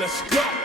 Let's go.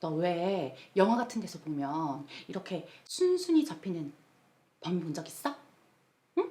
너왜 영화 같은 데서 보면 이렇게 순순히 잡히는 범인 본 적 있어? 응?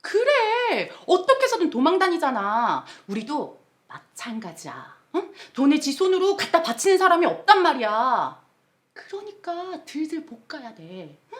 그래 어떻게 해서든 도망 다니잖아 우리도 마찬가지야 응? 돈을 지 손으로 갖다 바치는 사람이 없단 말이야 그러니까 들들 볶아야 돼 응?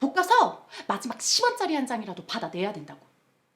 볶아서 마지막 10원짜리 한 장이라도 받아내야 된다고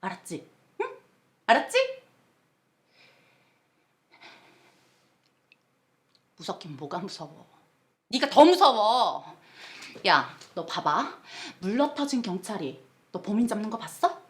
알았지? 응? 알았지? 무섭긴 뭐가 무서워. 네가 더 무서워. 야, 너 봐봐. 물러터진 경찰이 너 범인 잡는 거 봤어?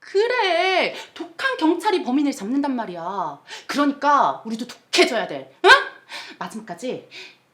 그래. 독한 경찰이 범인을 잡는단 말이야. 그러니까 우리도 독해져야 돼. 응? 마지막까지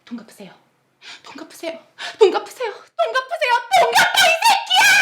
돈 갚으세요. 돈 갚으세요. 돈 갚으세요. 돈 갚으세요. 돈 갚아 이 새끼야!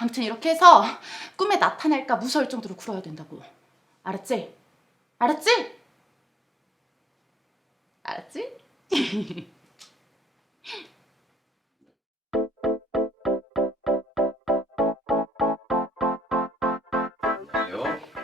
아무튼 이렇게 해서 꿈에 나타날까 무서울 정도로 굴어야 된다고. 알았지? 알았지? 알았지?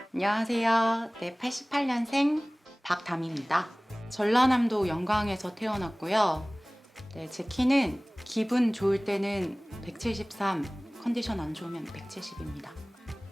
안녕하세요. 네, 88년생 박담입니다. 전라남도 영광에서 태어났고요. 네, 제 키는 기분 좋을 때는 173, 컨디션 안 좋으면 170입니다.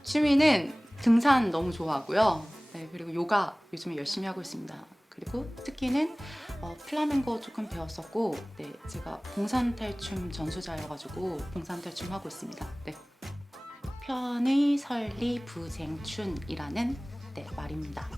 취미는 등산 너무 좋아하고요. 네, 그리고 요가 요즘에 열심히 하고 있습니다. 그리고 특기는 어, 플라멩고 조금 배웠었고, 네, 제가 봉산탈춤 전수자여가지고 봉산탈춤 하고 있습니다. 네. 편의 설리 부쟁춘이라는 네, 말입니다.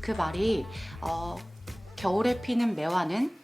그 말이 어, 겨울에 피는 매화는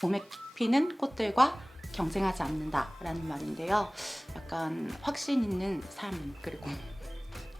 봄에 피는 꽃들과 경쟁하지 않는다라는 말인데요. 약간 확신 있는 삶 그리고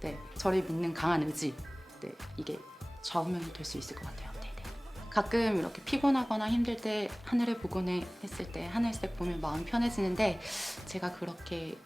네, 저를 믿는 강한 의지 네, 이게 좌우명이 될 수 있을 것 같아요. 네, 네. 가끔 이렇게 피곤하거나 힘들 때 하늘을 보고는 했을 때 하늘색 보면 마음 편해지는데 제가 그렇게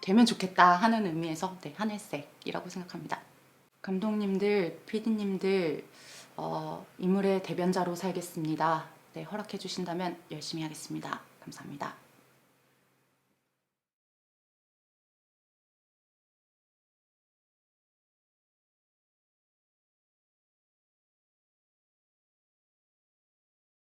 되면 좋겠다 하는 의미에서 네, 하늘색이라고 생각합니다. 감독님들, PD님들 어, 인물의 대변자로 살겠습니다. 네, 허락해 주신다면 열심히 하겠습니다. 감사합니다.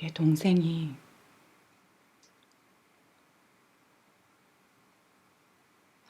내 동생이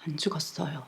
안 죽었어요.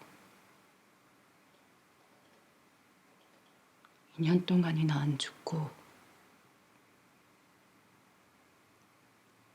2년 동안이나 안 죽고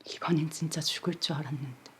이번엔 진짜 죽을 줄 알았는데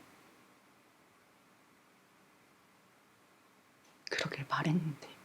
그러길 바랬는데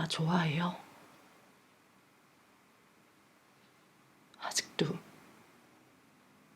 나 좋아해요. 아직도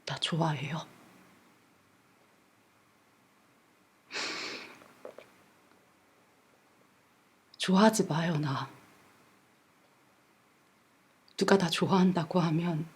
나 좋아해요. 좋아하지 마요, 나. 누가 나 좋아한다고 하면,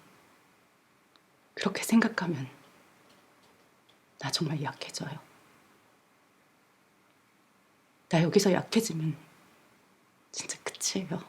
그렇게 생각하면, 나 정말 약해져요. 나 여기서 약해지면, 진짜 끝이에요.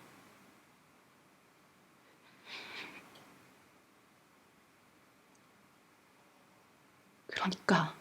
그러니까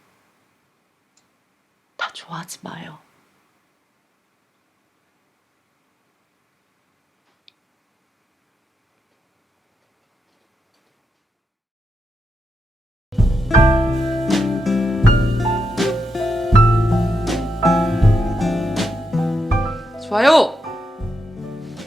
다 좋아하지 마요.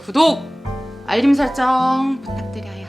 구독, 알림 설정 부탁드려요.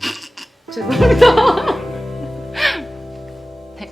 죄송합니다. 네.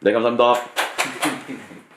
네, 감사합니다.